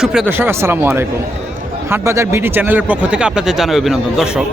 সুপ্রিয় দর্শক, আসসালামু আলাইকুম। হাটবাজার বিডি চ্যানেলের পক্ষ থেকে আপনাদের জানাই অভিনন্দন। দর্শক,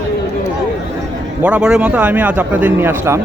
বরাবরের মতো আমি আজ আপনাদের নিয়ে আসলাম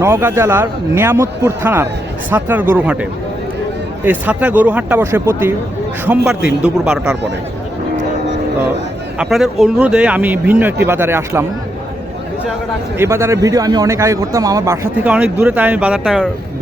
নওগাঁ জেলার নিয়ামতপুর থানার সাতরার গরুহাটে। এই সাতরা গরুহাটটা বসে প্রতি সোমবার দিন দুপুর বারোটার পরে। তো আপনাদের অনুরোধে আমি ভিন্ন একটি বাজারে আসলাম। এই বাজারের ভিডিও আমি অনেক আগে করতাম, আমার বাসা থেকে অনেক দূরে, তাই আমি বাজারটা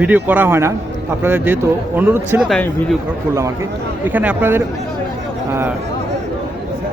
ভিডিও করা হয় না। আপনাদের যেহেতু অনুরোধ ছিল, তাই আমি ভিডিও করলাম আর কি। এখানে আপনাদের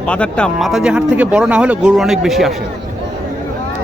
বাজারটা মাতাজি হাট থেকে বড় না হলে গরু অনেক বেশি আসে।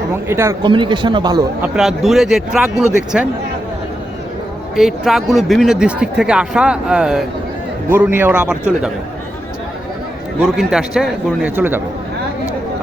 এবং এটার কমিউনিকেশনও ভালো। আপনারা দূরে যে ট্রাকগুলো দেখছেন, এই ট্রাকগুলো বিভিন্ন ডিস্ট্রিক্ট থেকে আসা গরু নিয়ে ওরা আবার চলে যাবে। গরু কিনতে আসছে, গরু নিয়ে চলে যাবে।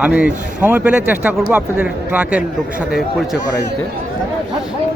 আমি সময় পেলে চেষ্টা করব আপনাদের ট্রাকের লোকের সাথে পরিচয় করা দিতে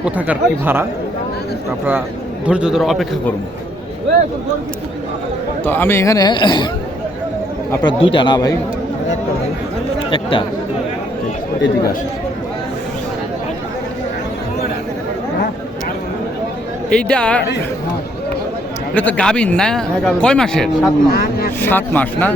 কোথাকার কি ভাড়া? আপনারা ধৈর্য ধরে অপেক্ষা করুন। তো আমি এখানে আপনার দুইটা না ভাই? একটা। এদিকে আসে এইটা এটা তো গাবিন না? কয় মাসের? সাত মাস। না?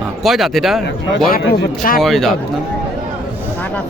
হ্যাঁ, কয় দাঁত এটা? ছয় দাঁত। না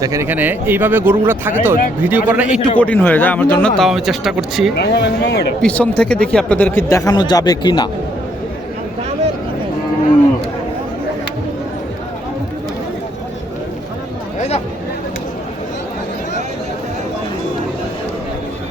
দেখেন এখানে এইভাবে গরুগুলো থাকে তো, ভিডিও করাটা একটু কঠিন হয়ে যায় আমার জন্য, তাও আমি চেষ্টা করছি। পিছন থেকে দেখি আপনাদেরকে দেখানো যাবে কি না।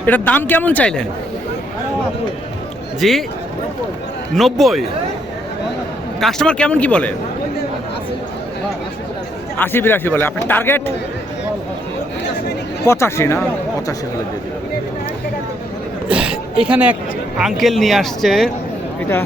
এটার দাম কেমন চাইলেন? জি, নব্বই। কাস্টমার কেমন কি বলে? আশি বিরাশি বলে। আপনার টার্গেট পঁচাশি না? পঁচাশি হলে দিয়ে এখানে এক আঙ্কেল নিয়ে আসছে। এটা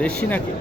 বেশি নাকি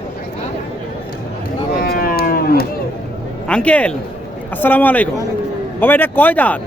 আঙ্কেল আসসালামু আলাইকুম। বাবা এটা কয় দাঁত?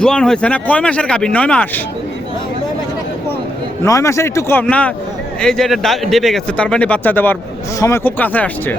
জোয়ান হয়েছে না? কয় মাসের গাভীর? নয় মাস? নয় মাসের একটু কম না? এই যে এটা ডা- ডেবে গেছে তার মানে বাচ্চা দেওয়ার সময় খুব কাছে আসছে।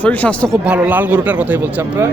শরীর স্বাস্থ্য খুব ভালো লাল গরুটার কথাই বলছি আপনারা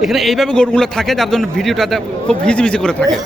এখানে এইভাবে গরুগুলো থাকে যার জন্য ভিডিওটা খুব ভিজি ভিজি করে থাকে।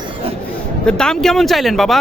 তো দাম কেমন চাইলেন বাবা?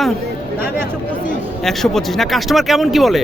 একশো পঁচিশ। না কাস্টমার কেমন কি বলে?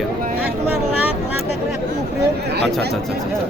আচ্ছা আচ্ছা আচ্ছা আচ্ছা আচ্ছা।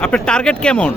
আপনার টার্গেট কেমন?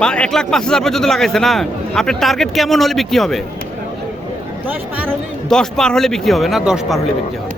বা এক লাখ পাঁচ হাজার পর্যন্ত লাগাইছে না? আপনার টার্গেট কেমন হলে বিক্রি হবে? দশ পার হলে বিক্রি হবে না? দশ পার হলে বিক্রি হবে।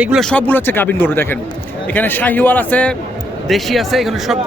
এইগুলো সবগুলো হচ্ছে গাবিন গরু, দেখেন। এখানে শাহিওয়াল আছে, দেশি আছে, এখানে সব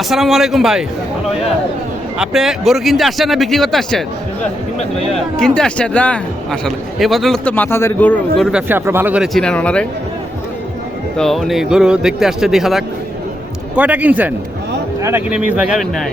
আসসালামু আলাইকুম ভাই। আপনি গরু কিনতে আসছেন না বিক্রি করতে আসছেন? কিনতে আসছেন না? আসলে এই ভদ্রলোক তো মাথাদের গরু গরুর ব্যবসা আপনার ভালো করে চিনেন ওনারে। তো উনি গরু দেখতে আসছে দেখা যাক। কয়টা কিনছেন? এটা কিনে মিস ভাই গাবেন নাই।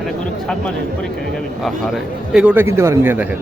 এটা গরু সাত মাসের পরীক্ষা গাবেন। আরে এই গরুটা কিনতে পারেন কিনা দেখেন।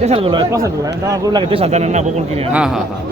দেশালগুলো প্রসাদগুলো আমার গরু লাগে দেশাল জানেন না বকুল কিনে। হ্যাঁ হ্যাঁ হ্যাঁ।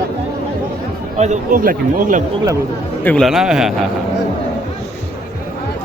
ওগলা কিনে ওগলা ওগলা গরু। এগুলা না? হ্যাঁ হ্যাঁ হ্যাঁ।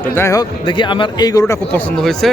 তো যাই হোক দেখি আমার এই গরুটা খুব পছন্দ হয়েছে।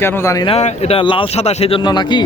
কেন জানি না এটা লাল সাদা সেই জন্য নাকি?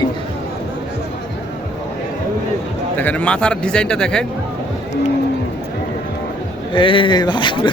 দেখেন মাথার ডিজাইনটা দেখেন।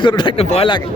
গরুটা একটা ভয় লাগে।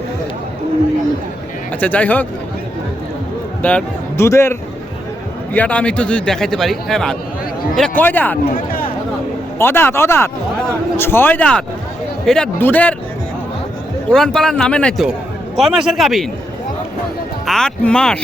আচ্ছা যাই হোক তার দুধের ইয়াটা আমি একটু যদি দেখাইতে পারি। হ্যাঁ এটা কয় দাঁত? অদাঁত অদাঁত ছয় দাঁত। এটা দুধের উড়ান পালার নামে নাই তো? কয় মাসের কাবিন? আট মাস।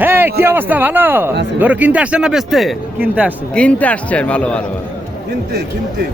হ্যাঁ কি অবস্থা? ভালো? গরু কিনতে আসছেন না বেচতে? কিনতে আসছে কিনতে আসছেন ভালো ভালো ভালো। কিনতে কিনতে।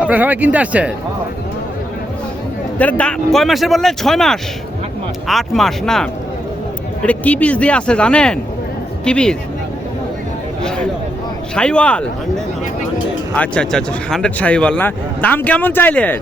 আপনারা সবাই কিনতে তাহলে কয় মাসের বললেন? ছয় মাস? আট মাস, না। এটা কি বীজ দিয়ে আছে জানেন? কি বীজ? সাইওয়াল। আচ্ছা আচ্ছা আচ্ছা হান্ড্রেড সাইওয়াল, না? দাম কেমন চাইলেন?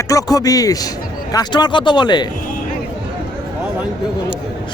এক লক্ষ বিশ। কাস্টমার কত বলে?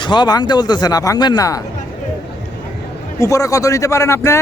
সব ভাঙতে বলতেছে না, ভাঙবেন না। উপরে কত নিতে পারেন আপনি?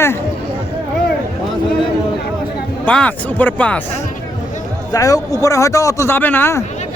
পাঁচ, উপরে পাঁচ। যাই হোক, উপরে হয়তো অত যাবে না।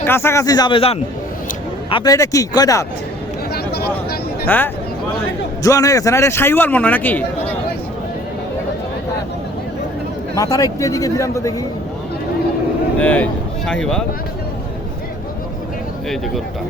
কাছাকাছি যাবে, যান। আপনার এটা কি? কয় দাঁত? হ্যাঁ? জোয়ান হয়ে গেছে না? এটা সাইওয়াল মনে হয় নাকি? মাথার একটু এদিকে ফিরাম তো দেখি। এই শাহিওয়াল এই যে গরুটা।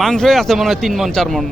মাংসই আছে মনে হয় তিন মন, চার মন।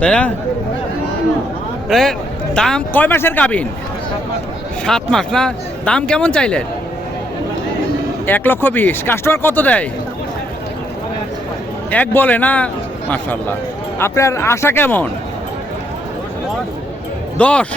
তাই না? দাম কয় মাসের গাবিন সাত মাস না? দাম কেমন চাইলেন? এক লক্ষ বিশ। কাস্টমার কত দেয়? এক বলে না? মাশাল্লাহ আপনার আশা কেমন? দশ।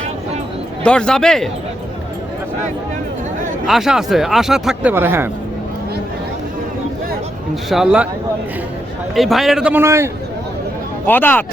দশ যাবে? আশা আছে। আশা থাকতে পারে হ্যাঁ। ইনশাল্লাহ এই ভাইয়ের এটা তো মনে হয় অদাত।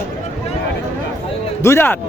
দুই দাঁত?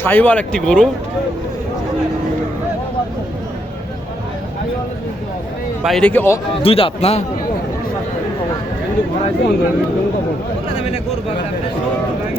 সাইবার একটি গরু। বাইরে কি দুই দাঁত না?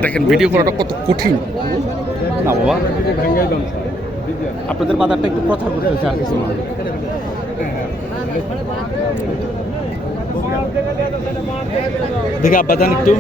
দেখেন ভিডিও করাটা কত কঠিন। না বাবা। আপনাদের বাজারটা একটু প্রচার করতে হচ্ছে আর কিছু দেখে, আব্বা যান একটু।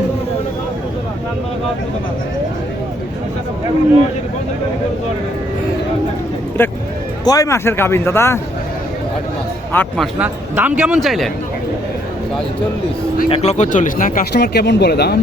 এটা কয় মাসের গাবিন দাদা? আট মাস। না? দাম কেমন চাইলেন এক লক্ষ চল্লিশ না? কাস্টমার কেমন বলে দাম?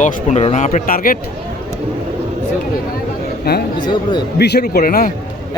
দশ পনেরো। না? আপনার টার্গেট হ্যাঁ? বিশের উপরে। না?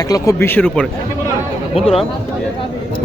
এক লক্ষ বিশের উপরে। বন্ধুরা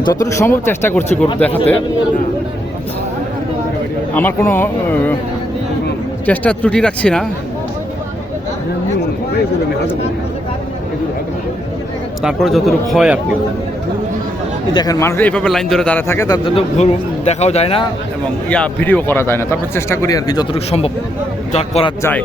যতটুকু সম্ভব চেষ্টা করছি গরু দেখাতে। আমার কোনো চেষ্টা ত্রুটি রাখছি না। তারপরে যতটুকু হয় আর কি। দেখেন মানুষ এইভাবে লাইন ধরে দাঁড়ায় থাকে, তার জন্য দেখাও যায় না এবং ইয়া ভিডিও করা যায় না। তারপর চেষ্টা করি আর কি, যতটুকু সম্ভব যা করা যায়।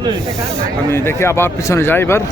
আমি দেখি আবার পিছনে যাই এবার।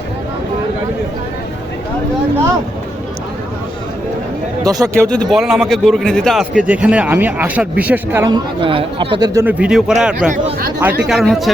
দর্শক, কেউ যদি বলেন আমাকে গরু কিনে দিতে, আজকে যেখানে আমি আসার বিশেষ কারণ আপনাদের জন্য ভিডিও করার আরেকটি কারণ হচ্ছে,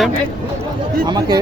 আমাকে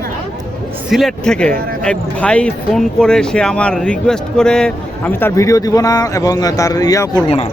সিলেট থেকে এক ভাই ফোন করে সে আমার রিকোয়েস্ট করে, আমি তার ভিডিও দিব না এবং তার ইয়াও করব না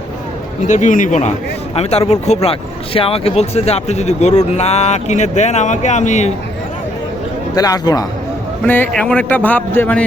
ইন্টারভিউ নিব না। আমি তার উপর খুব রাগ। সে আমাকে বলছে যে, আপনি যদি গরুর না কিনে দেন আমাকে, আমি তাহলে আসব না। মানে এমন একটা ভাব যে মানে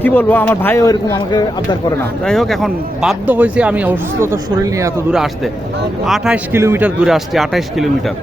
কি বলব, আমার ভাইও এরকম আমাকে আবদার করে না। যাই হোক, এখন বাধ্য হয়েছে আমি অসুস্থতার শরীর নিয়ে এত দূরে আসতে। আঠাইশ কিলোমিটার দূরে আসছি, আঠাইশ কিলোমিটার।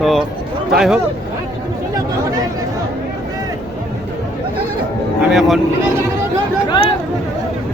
তো যাই হোক আমি এখন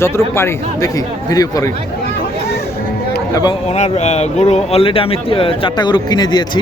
যতটুকু পারি দেখি ভিডিও করি। এবং ওনার গরু অলরেডি আমি চারটা গরু কিনে দিয়েছি।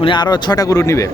উনি আরও ছটা গরু নিবে,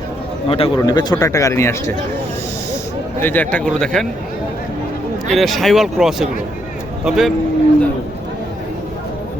নয়টা গরু নেবে, ছোট একটা গাড়ি নিয়ে আসছে। এই যে একটা গরু দেখেন, এটা সাইওয়াল ক্রস এগুলো। তবে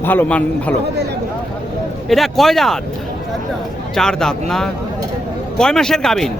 ভালো, মান ভালো। এটা কয় দাঁত? চার দাঁত না? কয় মাসের গাবিন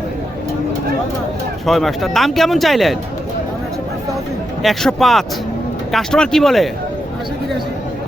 ছয় মাসটা। দাম কেমন চাইলেন? একশো পাঁচ। কাস্টমার কি বলে?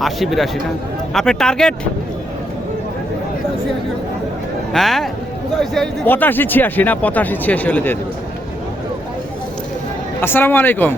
আশি বিরাশি, না? আপনার টার্গেট? হ্যাঁ? পঁচাশি ছিয়াশি, না? পঁচাশি ছিয়াশি হলে দিয়ে দেবে আসসালামু আলাইকুম।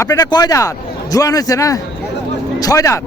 আপনি এটা কয় দাঁত? জোয়ান হয়েছে, না? ছয় দাঁত?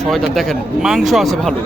ছয় দাঁত, দেখেন, মাংস আছে ভালো।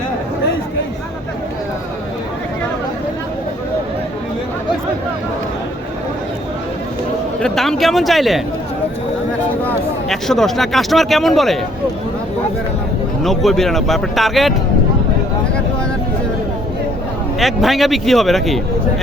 এটা দাম কেমন চাইলেন একশো দশ। না কাস্টমার কেমন বলে? নব্বই, বিরানব্বই। আপনার টার্গেট এক ভেঙে বিক্রি হবে নাকি?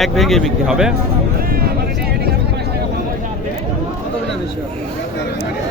এক ভেঙে বিক্রি হবে।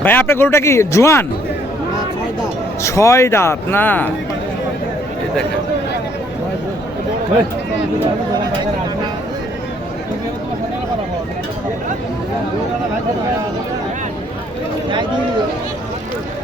ভাই, আপনার গরুটা কি জোয়ান? ছয় দাঁত, না? দেখেন।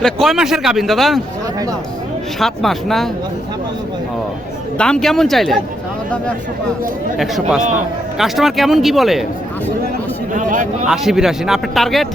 এটা কয় মাসের গাবিন দাদা? সাত মাস না? ও। দাম কেমন চাইলে? একশো পাঁচ না? কাস্টমার কেমন কি বলে? আশি বিরাশি না? আপনার টার্গেট?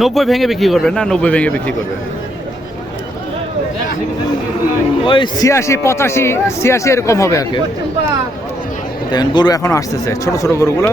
নব্বই ভেঙে বিক্রি করবেন না? নব্বই ভেঙে বিক্রি করবেন। ওই ছিয়াশি, পঁচাশি, ছিয়াশি এরকম হবে আর কি। দেখেন গরু এখন আসতেছে ছোট ছোট গরুগুলো।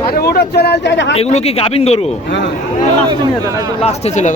এগুলো কি গাবিন গরু? লাস্টে চলে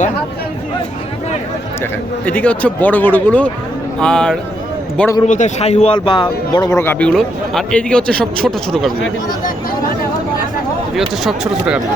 দেখেন এদিকে হচ্ছে বড় গরুগুলো আর বড় গরু বলতে শাহিওয়াল বা বড় বড় গাবিগুলো আর এদিকে হচ্ছে সব ছোট ছোট গাবিগুলো এদিকে হচ্ছে সব ছোট ছোট গাবিগুলো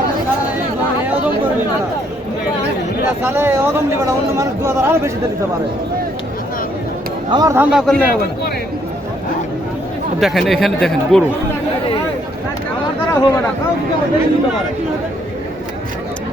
সালে ওরকম নিবে না অন্য মানুষ দু হাজার আরও বেশি দিতে পারে আমার ধান্দা করলে হবে দেখেন এখানে দেখেন গরু আমার দ্বারা হবে না কাউ যদি আমার বেশি দিতে পারে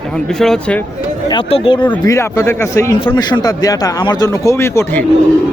এখন বিষয় হচ্ছে, এত গরুর ভিড় আপনাদের কাছে ইনফরমেশনটা দেওয়াটা আমার জন্য খুবই কঠিন।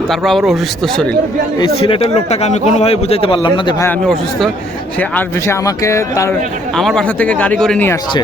তারপর আবার অসুস্থ শরীর। এই সিলেটের লোকটাকে আমি কোনোভাবে বুঝাইতে পারলাম না যে, ভাই, আমি অসুস্থ। সে আসবে, সে আমাকে তার, আমার বাসা থেকে গাড়ি করে নিয়ে আসছে।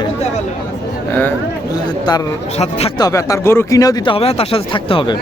তার সাথে থাকতে হবে, আর তার গরু কিনেও দিতে হবে, তার সাথে থাকতে হবে।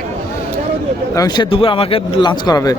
এবং সে দুপুরে আমাকে লাঞ্চ করাবে।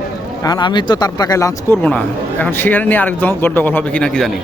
এখন আমি তো তার টাকায় লাঞ্চ করব না। এখন সেখানে নিয়ে আরেক গন্ডগোল হবে কিনা কি জানি।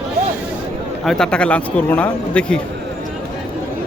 আমি তার টাকা লাঞ্চ করব না। দেখি।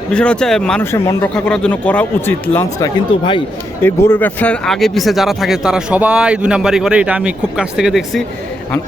বিষয়টা হচ্ছে, মানুষের মন রক্ষা করার জন্য করা উচিত লাঞ্চটা কিন্তু ভাই, এই গরুর ব্যবসার আগে পিছে যারা থাকে, তারা সবাই দুই নাম্বারই করে। এটা আমি খুব কাছ থেকে দেখছি।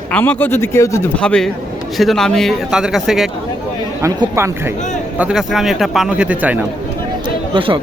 আমাকেও যদি কেউ যদি ভাবে, সেজন্য আমি তাদের কাছ থেকে এক- আমি খুব পান খাই। তাদের কাছ থেকে আমি একটা পানও খেতে চাই না। দর্শক,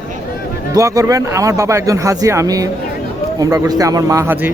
দোয়া করবেন, আমার বাবা একজন হাজি, আমি ওমরা করছি, আমার মা হাজি।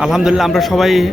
আলহামদুলিল্লাহ, আমরা সবাই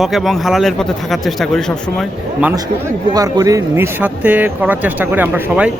হক এবং হালালের পথে থাকার চেষ্টা করি সবসময়। মানুষকে উপকার করি, নিঃস্বার্থে করার চেষ্টা করি আমরা সবাই।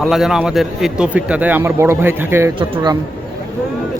আল্লাহ যেন আমাদের এই তৌফিকটা দেয়। আমার বড় ভাই থাকে চট্টগ্রাম।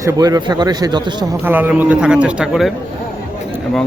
সে বইয়ের ব্যবসা করে, সে যথেষ্ট হক হালালের মধ্যে থাকার চেষ্টা করে। এবং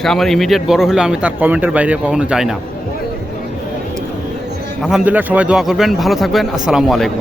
সে আমার ইমিডিয়েট বড় হলেও আমি তার কমেন্টের বাইরে কখনো যাই না। আলহামদুলিল্লাহ সবাই দোয়া করবেন, ভালো থাকবেন। আসসালামু আলাইকুম।